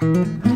Mm-hmm.